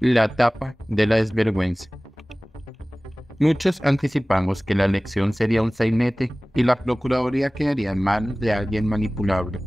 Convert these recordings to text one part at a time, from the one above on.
La etapa de la desvergüenza. Muchos anticipamos que la elección sería un sainete y la Procuraduría quedaría en manos de alguien manipulable.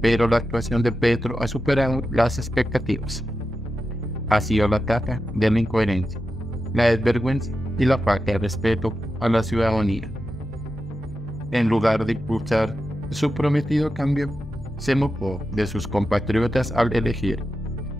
Pero la actuación de Petro ha superado las expectativas. Ha sido la etapa de la incoherencia, la desvergüenza y la falta de respeto a la ciudadanía. En lugar de impulsar su prometido cambio, se mofó de sus compatriotas al elegir,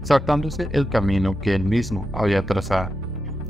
saltándose el camino que él mismo había trazado,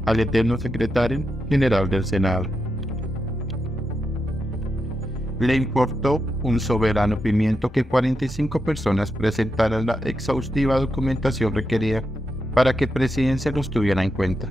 al eterno secretario general del Senado. Le importó un soberano pimiento que 45 personas presentaran la exhaustiva documentación requerida para que Presidencia los tuviera en cuenta,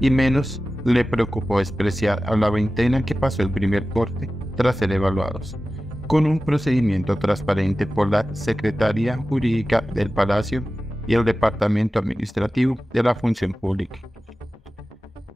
y menos le preocupó despreciar a la veintena que pasó el primer corte tras ser evaluados con un procedimiento transparente por la Secretaría Jurídica del Palacio y el Departamento Administrativo de la Función Pública.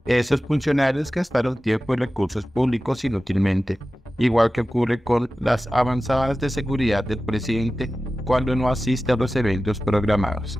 Esos funcionarios gastaron tiempo y recursos públicos inútilmente, igual que ocurre con las avanzadas de seguridad del presidente cuando no asiste a los eventos programados.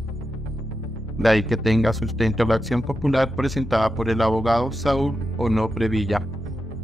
De ahí que tenga sustento la acción popular presentada por el abogado Saúl Onofre Villa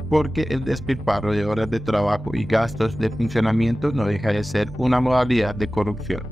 porque el despilfarro de horas de trabajo y gastos de funcionamiento no deja de ser una modalidad de corrupción.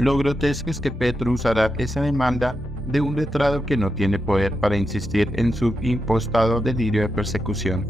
Lo grotesco es que Petro usará esa demanda de un letrado que no tiene poder para insistir en su impostado delirio de persecución.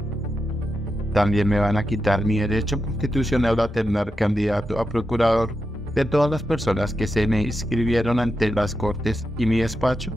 También me van a quitar mi derecho constitucional a tener candidato a procurador de todas las personas que se me inscribieron ante las cortes y mi despacho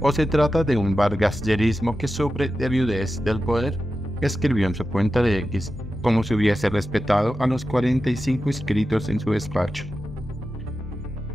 o se trata de un vargasyerismo que sufre de viudez del poder, escribió en su cuenta de X, como si hubiese respetado a los 45 inscritos en su despacho.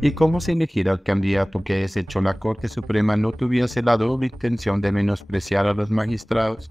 ¿Y cómo se elegirá al candidato que desechó la Corte Suprema no tuviese la doble intención de menospreciar a los magistrados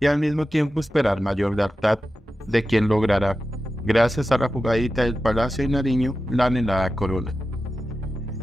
y al mismo tiempo esperar mayor lealtad de quien logrará, gracias a la jugadita del Palacio de Nariño, la anhelada corona?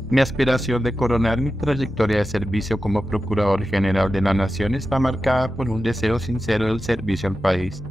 Mi aspiración de coronar mi trayectoria de servicio como Procurador General de la Nación está marcada por un deseo sincero del servicio al país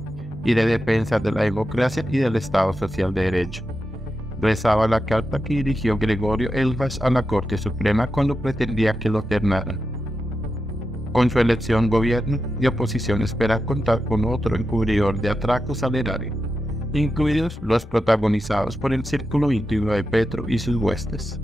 y de defensa de la democracia y del Estado Social de Derecho. Rezaba la carta que dirigió Gregorio Elvas a la Corte Suprema cuando pretendía que lo ternaran. Con su elección, gobierno y oposición espera contar con otro encubridor de atraco salario, incluidos los protagonizados por el círculo íntimo de Petro y sus huestes.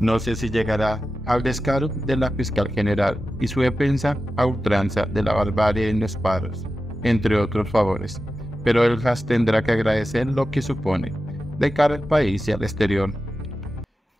No sé si llegará al descaro de la fiscal general y su defensa a ultranza de la barbarie en los paros, entre otros favores, pero el JAS tendrá que agradecer lo que supone, de cara al país y al exterior,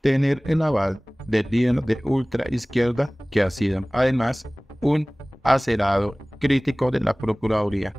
tener el aval del líder de ultra izquierda que ha sido además un acerado crítico de la Procuraduría.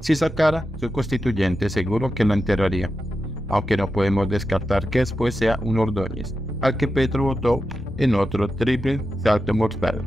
Si sacara su constituyente seguro que lo enterraría, aunque no podemos descartar que después sea un Ordóñez, al que Petro votó en otro triple salto mortal.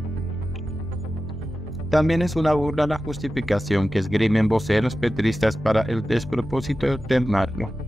También es una burla la justificación que esgrimen voceros petristas para el despropósito de alternarlo.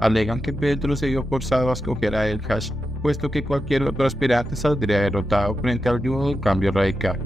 Alegan que Petro se vio forzado a escoger a El Hash, puesto que cualquier otro aspirante saldría derrotado frente al yugo del cambio radical,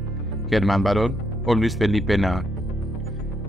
Germán Barón o Luis Felipe Nava.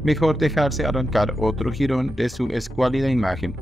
Mejor dejarse arrancar otro girón de su escuálida imagen,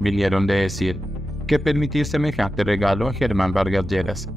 vinieron de decir, que permitir semejante regalo a Germán Vargas Lleras,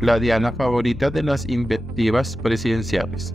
la diana favorita de las invectivas presidenciales.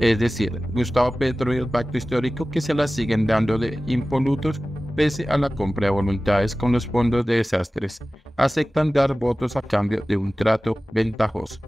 Es decir, Gustavo Petro y el pacto histórico que se las siguen dando de impolutos pese a la compra de voluntades con los fondos de desastres, aceptan dar votos a cambio de un trato ventajoso.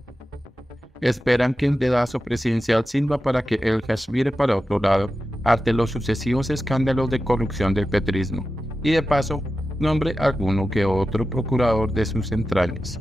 Esperan que el dedazo presidencial sirva para que el mire para otro lado ante los sucesivos escándalos de corrupción del petrismo y de paso nombre alguno que otro procurador de sus entrañas.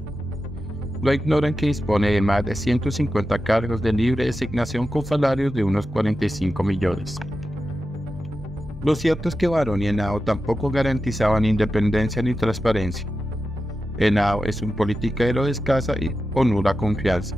Lo ignoran que dispone de más de 150 cargos de libre designación con salarios de unos 45 millones. Lo cierto es que Barón y Henao tampoco garantizaban independencia ni transparencia. Henao es un politiquero de escasa o nula confianza,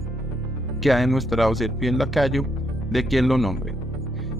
que ha demostrado ser fiel lacayo de quien lo nombre,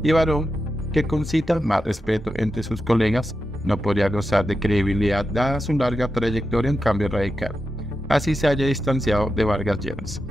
y Barón, que concita más respeto entre sus colegas no podría gozar de credibilidad dada su larga trayectoria en cambio radical, así se haya distanciado de Vargas Lleras.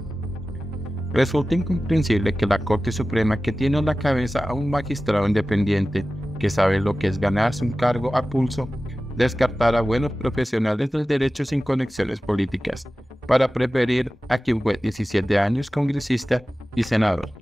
Resulta incomprensible que la Corte Suprema, que tiene a la cabeza a un magistrado independiente que sabe lo que es ganarse un cargo a pulso, descartar a buenos profesionales del derecho sin conexiones políticas para preferir a quien fue 17 años congresista y senador.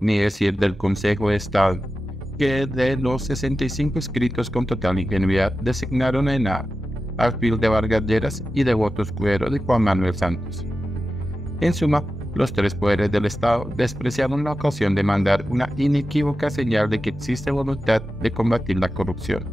Ni decir del Consejo de Estado, que de los 65 escritos con total ingenuidad designaron A, Alfil de Vargas Lleras y de votos cuero de Juan Manuel Santos. En suma, los tres poderes del Estado despreciaron la ocasión de mandar una inequívoca señal de que existe voluntad de combatir la corrupción.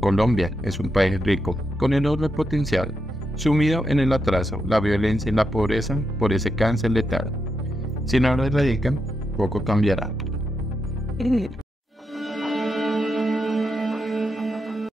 Colombia es un país rico, con enorme potencial, sumido en el atraso, la violencia y la pobreza por ese cáncer letal. Si no lo erradican, poco cambiará.